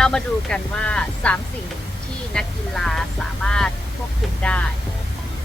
รามาดูกันว่า 3 สิ่งที่นักกีฬาสามารถควบคุมได้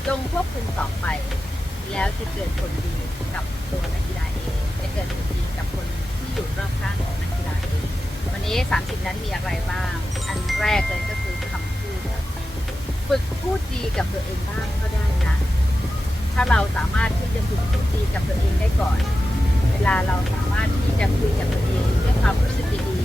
จงควบคุมต่อไป แล้วจะเกิดผลดีกับตัวนักกีฬาเอง จะเกิดผลดีกับคนที่อยู่รอบข้างของนักกีฬาเอง วันนี้สามสิ่งนั้นมีอะไรบ้าง อันแรกเลยก็คือคำพูด ฝึกพูดดีกับตัวเองบ้างก็ได้นะ ถ้าเราสามารถที่จะฝึกพูดดีกับตัวเองได้ก่อน เวลาเราสามารถที่จะคุยกับตัวเองด้วยความรู้สึกดี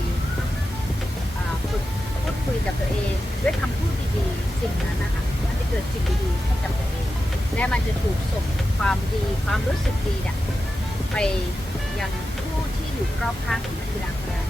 คุยกับตัวเองด้วยคำพูดดีๆ สิ่งนั้นนะคะมันจะเกิดสิ่งดีๆให้กับตัวเอง และมันจะถูกส่งความดีความรู้สึกดีเนี่ยไปยังผู้ที่อยู่รอบข้างของนักกีฬาคนนั้น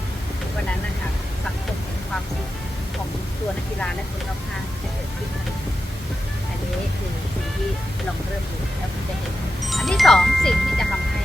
วันนั้นนะคะสังคมแห่งความสุขของตัวนักกีฬาและคนรอบข้างจะเกิดขึ้นทันทีอันนี้คือสิ่งที่ลองเริ่มดูแล้วคุณจะเห็น อันที่สองสิ่งที่จะทำให้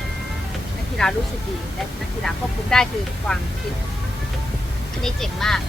นักกีฬารู้สึกดี และนักกีฬาควบคุมได้คือความคิดอันนี้เจ๋งมาก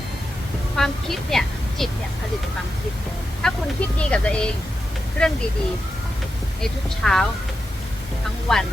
ความคิดเนี่ย จิตเนี่ยผลิตความคิด ถ้าคุณคิดดีกับตัวเอง เรื่องดีๆ ในทุกเช้า ทั้งวัน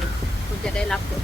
คุณจะได้รับผล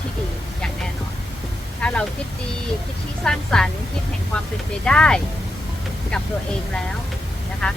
ที่ดีอย่างแน่นอน ถ้าเราคิดดีคิดที่สร้างสรรค์คิดแห่งความเป็นไปได้กับตัวเองแล้วนะคะ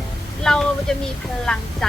เราจะมีพลังใจ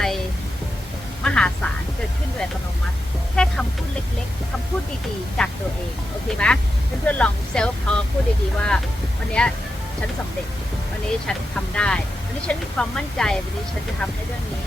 มหาศาลเกิดขึ้นโดยอัตโนมัติ แค่คำพูดเล็กๆคำพูดดีๆ จากตัวเอง โอเคไหมเพื่อนๆลองเซลฟ์ทอพูดดีๆว่า วันนี้ ฉันสำเร็จ วันนี้ฉันทำได้ วันนี้ฉันมีความมั่นใจ วันนี้ฉันจะทำให้เรื่องนี้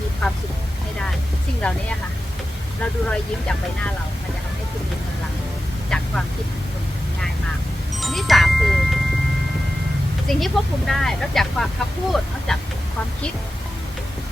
มีความสุขให้ได้ สิ่งเหล่านี้ค่ะ เราดูรอยยิ้มจากใบหน้าเรา มันจะทำให้คุณมีพลังจากความคิดของคุณง่ายมาก อันที่สามคือ สิ่งที่ควบคุมได้ นอกจากความคำพูด นอกจากความคิด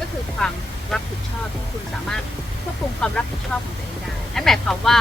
ก็คือความรับผิดชอบที่คุณสามารถควบคุมความรับผิดชอบของตัวเองได้ นั่นหมายความว่า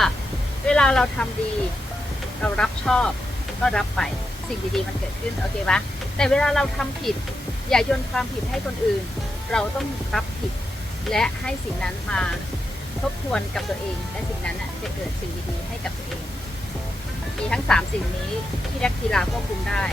เวลาเราทำดี เรารับชอบ ก็รับไปสิ่งดีๆมันเกิดขึ้นโอเคไหมแต่เวลาเราทำผิด อย่าโยนความผิดให้คนอื่น เราต้องรับผิด และให้สิ่งนั้นมาทบทวนกับตัวเอง และสิ่งนั้นจะเกิดสิ่งดีๆให้กับตัวเอง มีทั้ง 3 สิ่งนี้ที่นักกีฬาควบคุมได้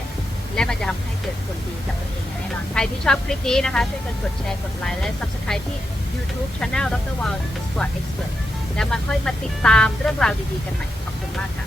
และมันจะทำให้เกิดผลดีกับตัวเองแน่นอนใครที่ชอบคลิปนี้นะคะช่วยกันกดแชร์กดไลค์และ Subscribe ที่ YouTube Channel ดรวอล Sport Expert แล้วมาค่อยมาติดตามเรื่องราวดีๆกันใหม่ขอบคุณมากค่ะ